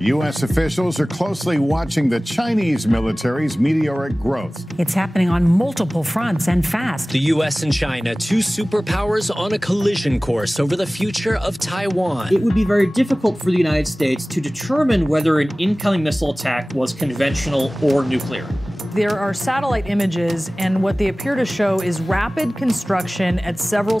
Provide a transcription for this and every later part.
U.S. officials are closely watching the Chinese military's meteoric growth. It's happening on multiple fronts and fast. The U.S. and China, two superpowers on a collision course over the future of Taiwan. It would be very difficult for the United States to determine whether an incoming missile attack was conventional or nuclear. There are satellite images, and what they appear to show is rapid construction at several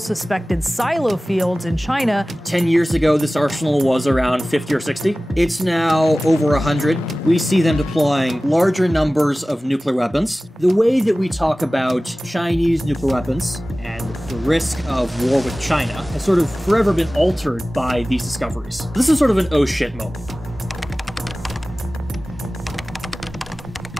suspected silo fields in China. 10 years ago, this arsenal was around 50 or 60. It's now over 100. We see them deploying larger numbers of nuclear weapons. The way that we talk about Chinese nuclear weapons and the risk of war with China has sort of forever been altered by these discoveries. This is sort of an oh shit moment.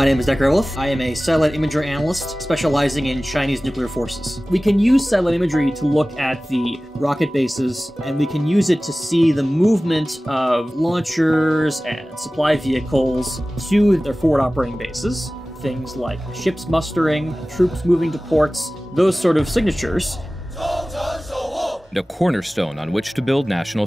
My name is Decker Wolf. I am a satellite imager analyst specializing in Chinese nuclear forces. We can use satellite imagery to look at the rocket bases, and we can use it to see the movement of launchers and supply vehicles to their forward operating bases. Things like ships mustering, troops moving to ports, those sort of signatures. A cornerstone on which to build national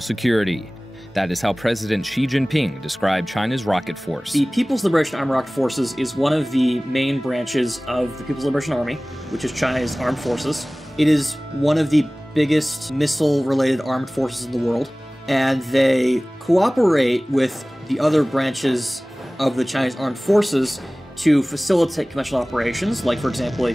security. That is how President Xi Jinping described China's rocket force. The People's Liberation Army Rocket Forces is one of the main branches of the People's Liberation Army, which is China's armed forces. It is one of the biggest missile related armed forces in the world, and they cooperate with the other branches of the Chinese armed forces to facilitate conventional operations, like, for example, a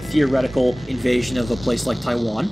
theoretical invasion of a place like Taiwan.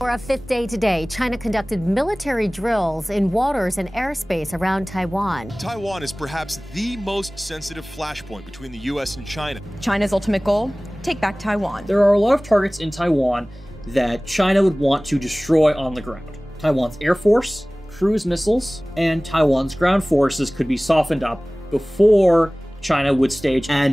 For a fifth day today, China conducted military drills in waters and airspace around Taiwan. Taiwan is perhaps the most sensitive flashpoint between the U.S. and China. China's ultimate goal take back Taiwan. There are a lot of targets in Taiwan that China would want to destroy on the ground. Taiwan's Air Force, cruise missiles, and Taiwan's ground forces could be softened up before China would stage an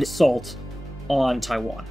assault on Taiwan.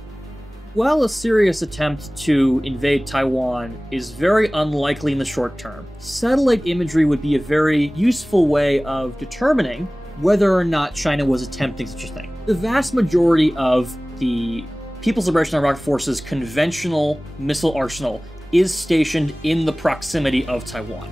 While a serious attempt to invade Taiwan is very unlikely in the short term, satellite imagery would be a very useful way of determining whether or not China was attempting such a thing. The vast majority of the People's Liberation Rocket Force's conventional missile arsenal is stationed in the proximity of Taiwan.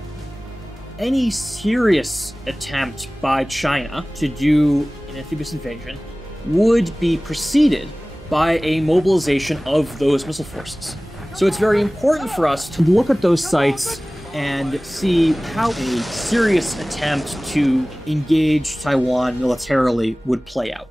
Any serious attempt by China to do an amphibious invasion would be preceded by a mobilization of those missile forces. So it's very important for us to look at those sites and see how a serious attempt to engage Taiwan militarily would play out.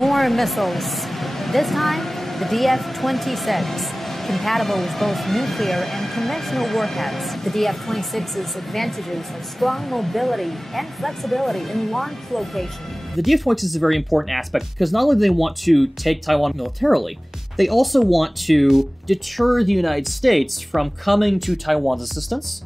More missiles. This time, the DF 26 compatible with both nuclear and conventional warheads. The DF-26's advantages are strong mobility and flexibility in launch location. The DF-26 is a very important aspect because not only do they want to take Taiwan militarily, they also want to deter the United States from coming to Taiwan's assistance.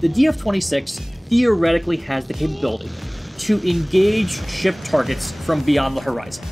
The DF-26 theoretically has the capability to engage ship targets from beyond the horizon.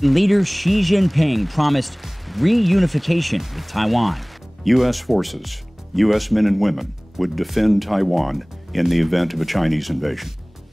Leader Xi Jinping promised reunification with Taiwan. U.S. forces, U.S. men and women, would defend Taiwan in the event of a Chinese invasion.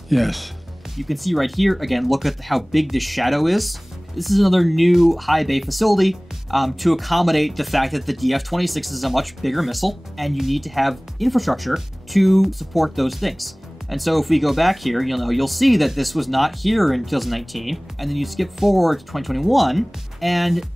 Yes. You can see right here, again, look at how big this shadow is. This is another new high bay facility um, to accommodate the fact that the DF-26 is a much bigger missile, and you need to have infrastructure to support those things. And so if we go back here, you'll know, you'll see that this was not here in 2019, and then you skip forward to 2021, and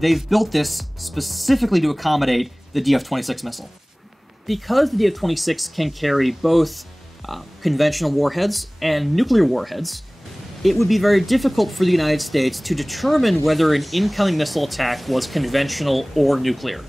they've built this specifically to accommodate the DF-26 missile. Because the DF-26 can carry both uh, conventional warheads and nuclear warheads, it would be very difficult for the United States to determine whether an incoming missile attack was conventional or nuclear.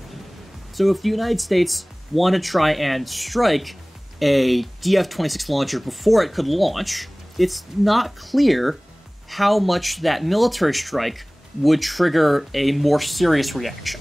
So if the United States want to try and strike a DF-26 launcher before it could launch, it's not clear how much that military strike would trigger a more serious reaction.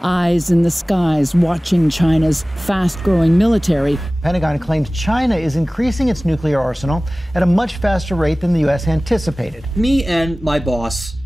Eyes in the skies watching China's fast growing military. Pentagon claims China is increasing its nuclear arsenal at a much faster rate than the U.S. anticipated. Me and my boss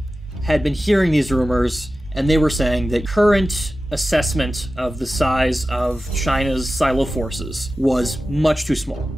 had been hearing these rumors, and they were saying that current assessment of the size of China's silo forces was much too small.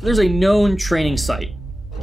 There's a known training site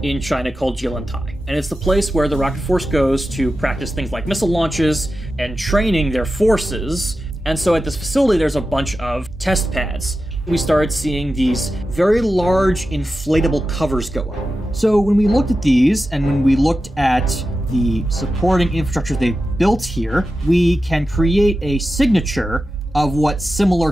in China called Jilantai. And it's the place where the Rocket Force goes to practice things like missile launches and training their forces. And so at this facility, there's a bunch of test pads we started seeing these very large inflatable covers go up. So when we looked at these and when we looked at the supporting infrastructure they built here, we can create a signature of what similar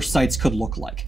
sites could look like.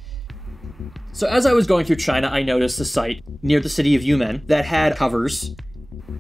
So as I was going through China, I noticed a site near the city of Yumen that had covers.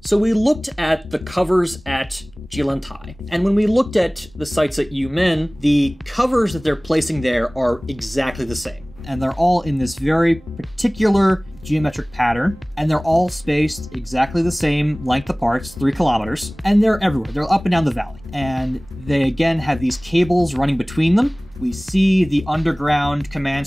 So we looked at the covers at Jilantai. And when we looked at the sites at Yumen, the covers that they're placing there are exactly the same. And they're all in this very particular geometric pattern, and they're all spaced exactly the same length apart, three kilometers, and they're everywhere. They're up and down the valley. And they again have these cables running between them. We see the underground command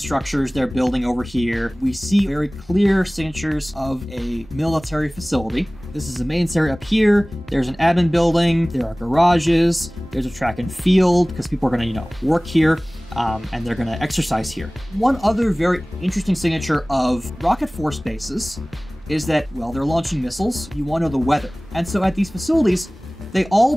structures they're building over here. We see very clear signatures of a military facility. This is the main area up here. There's an admin building. There are garages. There's a track and field because people are going to, you know, work here um, and they're going to exercise here. One other very interesting signature of rocket force bases is that, well, they're launching missiles. You want to know the weather. And so at these facilities, they all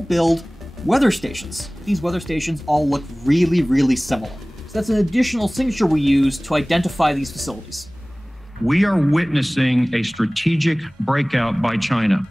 build weather stations. These weather stations all look really, really similar. So that's an additional signature we use to identify these facilities. We are witnessing a strategic breakout by China.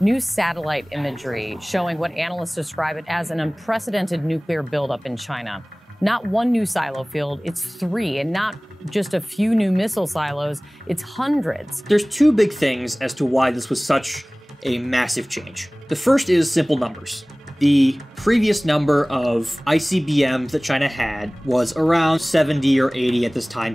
New satellite imagery showing what analysts describe it as an unprecedented nuclear buildup in China. Not one new silo field, it's three, and not just a few new missile silos, it's hundreds. There's two big things as to why this was such a massive change. The first is simple numbers. The previous number of ICBMs that China had was around 70 or 80 at this time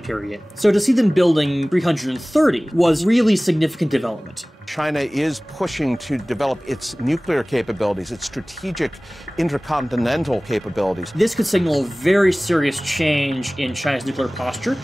period. So to see them building 330 was really significant development. China is pushing to develop its nuclear capabilities, its strategic intercontinental capabilities. This could signal a very serious change in China's nuclear posture.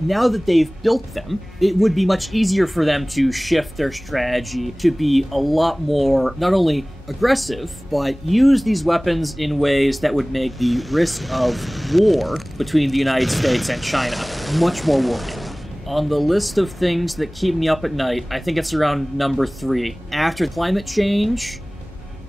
Now that they've built them, it would be much easier for them to shift their strategy to be a lot more not only aggressive, but use these weapons in ways that would make the risk of war between the United States and China much more worrying. On the list of things that keep me up at night, I think it's around number three. After climate change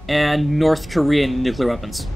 and North Korean nuclear weapons.